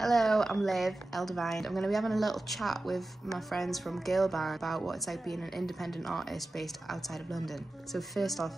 Hello, I'm Liv L Devine. I'm going to be having a little chat with my friends from Girlband about what it's like being an independent artist based outside of London. So, first off,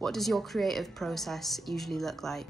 what does your creative process usually look like?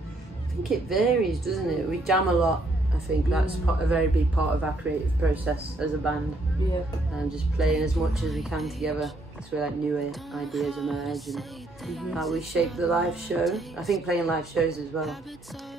I think it varies, doesn't it? We jam a lot. I think that's mm. part, a very big part of our creative process as a band, Yeah. and just playing as much as we can together. That's where like new ideas emerge and mm-hmm. how we shape the live show. I think playing live shows as well.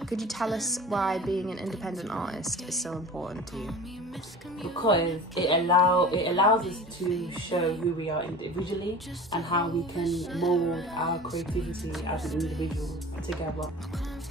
Could you tell us why being an independent artist is so important to you? Because it allow it allows us to show who we are individually and how we can mold our creativity as an individual together.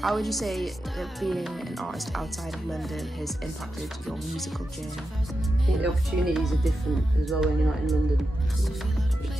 How would you say that being an artist outside of London has impacted your musical journey? I think the opportunities are different as well when you're not in London.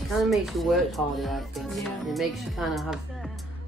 It kind of makes you work harder, I think. Yeah. It makes you kind of have,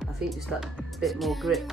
I think, just that bit more grit